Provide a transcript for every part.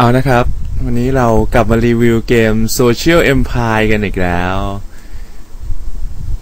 เอานะครับ วันนี้เรากลับมารีวิวเกม Social Empire กันอีกแล้ว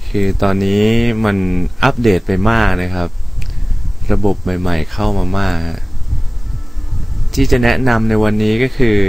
คือตอนนี้มันอัปเดตไปมากนะครับ ระบบใหม่ๆเข้ามามาก ที่จะแนะนำในวันนี้ก็คือ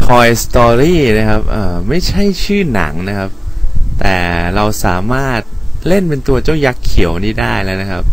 Toy Story นะครับเอ่อไม่ใช่ชื่อหนังนะครับ แต่เราสามารถเล่นเป็นตัวเจ้ายักษ์เขียวนี้ได้แล้วนะครับ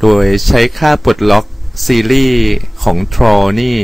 โดยใช้ค่าปลดล็อกซีรีส์ของ Troll นี่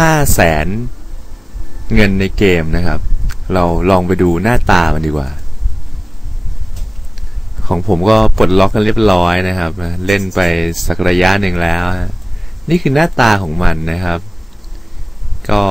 ห้าแสนเงินในเกมนะครับ เราลองไปดูหน้าตามันดีกว่า ของผมก็ปลดล็อกกันเรียบร้อยนะครับ เล่นไปสักระยะหนึ่งแล้ว นี่คือหน้าตาของมันนะครับ ก็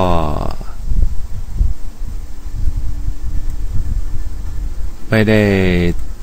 ไม่ได้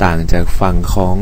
ต่างจากฝั่งของ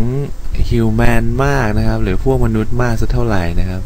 ฮิวแมนมากนะครับ หรือพวกมนุษย์มากสักเท่าไหร่นะครับ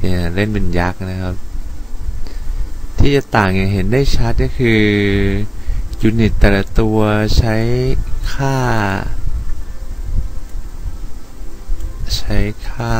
เนี่ยเล่นเป็นยักษ์นะครับ ที่จะต่างอย่างเห็นได้ชัดก็คือยูนิตแต่ละตัวใช้ค่า ใช้ค่า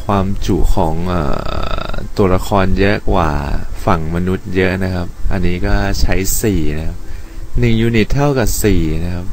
ความจุของอตัวละครเยอะกว่าฝั่งมนุษย์เยอะนะครับ อันนี้ก็ใช้ 4 นะครับ1ยูนิตเท่ากับ 4 นะครับ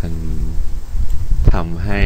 มันทำให้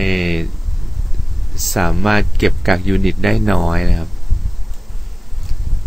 สามารถเก็บกักยูนิตได้น้อยนะครับ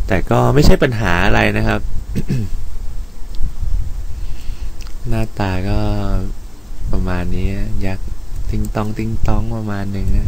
แต่ก็ไม่ใช่ปัญหาอะไรนะครับ หน้าตาก็ประมาณนี้ยักษ์ติ้งตองติ้งตองประมาณหนึ่งนะ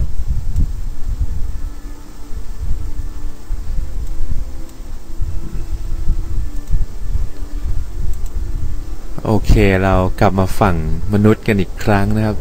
โอเคเรากลับมาฝั่งมนุษย์กันอีกครั้งนะครับ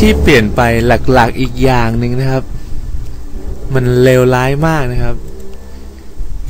ที่เปลี่ยนไปหลักๆอีกอย่างหนึ่งนะครับ มันเลวร้ายมากนะครับ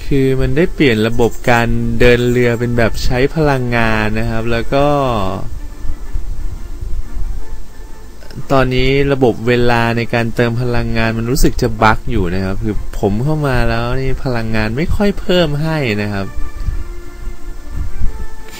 คือมันได้เปลี่ยนระบบการเดินเรือเป็นแบบใช้พลังงานนะครับ แล้วก็ ตอนนี้ระบบเวลาในการเติมพลังงานมันรู้สึกจะบั๊กอยู่นะครับ คือผมเข้ามาแล้วนี่พลังงานไม่ค่อยเพิ่มให้นะครับ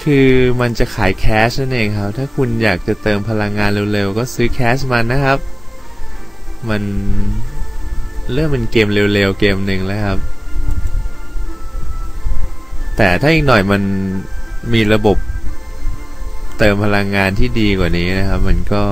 คือมันจะขายแคชนั่นเองครับ ถ้าคุณอยากจะเติมพลังงานเร็วๆ ก็ซื้อแคชมันนะครับ มันเริ่มเป็นเกมเร็วๆ เกมหนึ่งแล้วครับ แต่ถ้าอีกหน่อยมันมีระบบเติมพลังงานที่ดีกว่านี้นะครับ มันก็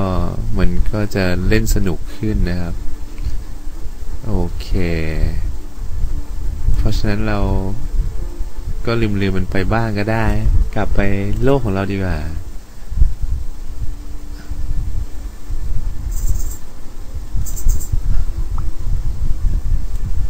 มันก็จะเล่นสนุกขึ้นนะครับ โอเค เพราะฉะนั้นเราก็ลืมลืมมันไปบ้างก็ได้ กลับไปโลกของเราดีกว่า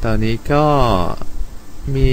ตอนนี้ก็มี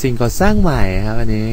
สิ่งก่อสร้างใหม่ครับอันนี้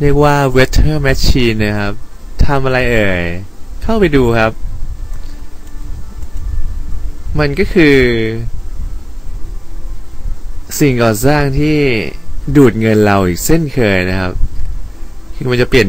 เรียกว่า Weather Machine นะครับทำอะไรเอ่ย เข้าไปดูครับ มันก็คือ สิ่งก่อสร้างที่ดูดเงินเราอีกเส้นเคยนะครับ คือมันจะเปลี่ยน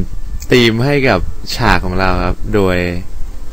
ธีมให้กับฉากของเราครับ โดย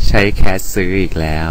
ใช้แคสซื้ออีกแล้ว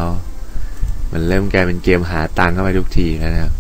มันเริ่มกลายเป็นเกมหาตังค์เข้าไปทุกทีแล้วนะครับ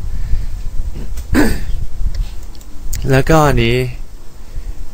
แล้วก็อันนี้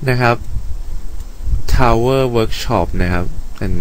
นะครับ Tower Workshop นะครับเป็น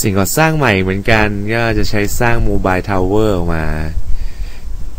สิ่งก่อสร้างใหม่เหมือนกัน ก็จะใช้สร้างโมบายทาวเวอร์ออกมา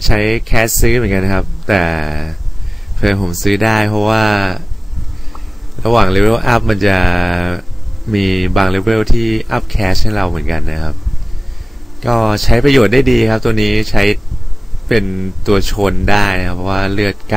ใช้แคสซื้อเหมือนกันนะครับ แต่เพื่อนผมซื้อได้เพราะว่า ระหว่างเลเวลอัพมันจะมีบางเลเวลที่อัพแคชให้เราเหมือนกันนะครับ ก็ใช้ประโยชน์ได้ดีครับ ตัวนี้ใช้เป็นตัวชนได้นะครับ เพราะว่าเลือด 900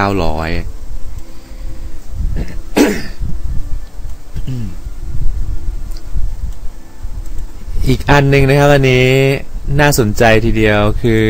อีกอันหนึ่งนะครับ อันนี้น่าสนใจทีเดียวคือ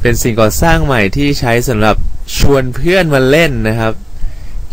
เป็นสิ่งก่อสร้างใหม่ที่ใช้สำหรับชวนเพื่อนมาเล่นนะครับ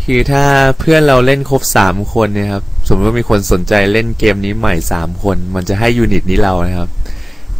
คือถ้าเพื่อนเราเล่นครบสามคนเนี่ยครับ สมมติว่ามีคนสนใจเล่นเกมนี้ใหม่สามคน มันจะให้ยูนิตนี้เรานะครับ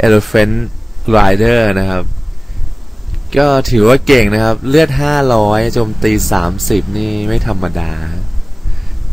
Elephant Rider นะครับ ก็ถือว่าเก่งนะครับ เลือด500โจมตี30นี่ไม่ธรรมดา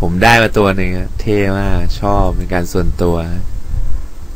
ผมได้มาตัวหนึ่งเท่มาก ชอบเป็นการส่วนตัว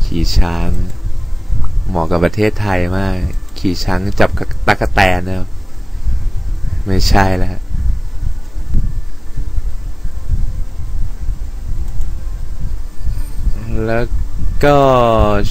ขี่ช้าง เหมาะกับประเทศไทยมาก ขี่ช้างจับตะกะแตนนะครับ ไม่ใช่แล้ว แล้วก็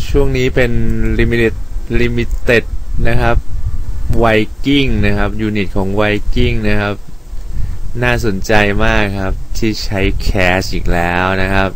ช่วงนี้เป็น limited limited นะครับไวกิ้งนะครับยูนิตของไวกิ้งนะครับ น่าสนใจมากครับ ที่ใช้แคชอีกแล้วนะครับ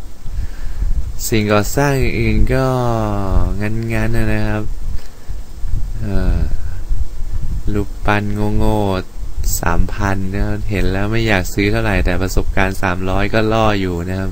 สิ่งก่อสร้างอื่นก็งั้นๆนะครับลูกปันโง่ๆสามพันนะเห็นแล้วไม่อยากซื้อเท่าไหร่แต่ประสบการณ์สามร้อยก็ล่ออยู่นะครับ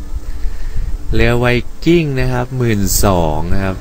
เรือไวกิ้งนะครับหมื่นสองนะครับ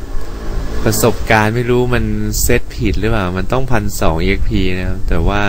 ประสบการณ์ไม่รู้มันเซตผิดหรือเปล่า มันต้องพันสอง EXP นะครับ แต่ว่า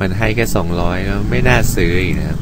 มันให้แค่สองร้อยก็ไม่น่าซื้ออีกนะครับ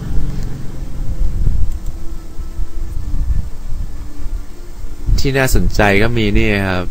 ที่น่าสนใจก็มีนี่ครับ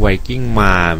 ไวกิ้งมาม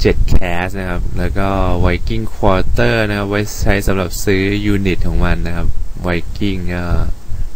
เจ็ดแคสนะครับ แล้วก็ไวกิ้งควอเตอร์นะครับ ไว้ใช้สำหรับซื้อยูนิตของมันนะครับไวกิ้งก็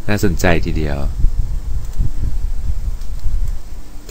น่าสนใจทีเดียว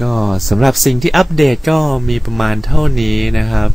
ก็สำหรับสิ่งที่อัปเดตก็มีประมาณเท่านี้นะครับ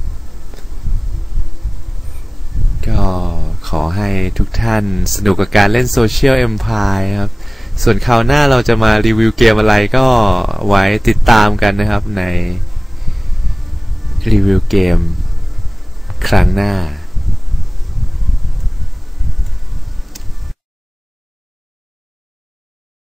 ก็ขอให้ทุกท่านสนุกกับการเล่นโซเชียลเอ็มพายครับ ส่วนคราวหน้าเราจะมารีวิวเกมอะไรก็ไว้ติดตามกันนะครับในรีวิวเกมครั้งหน้า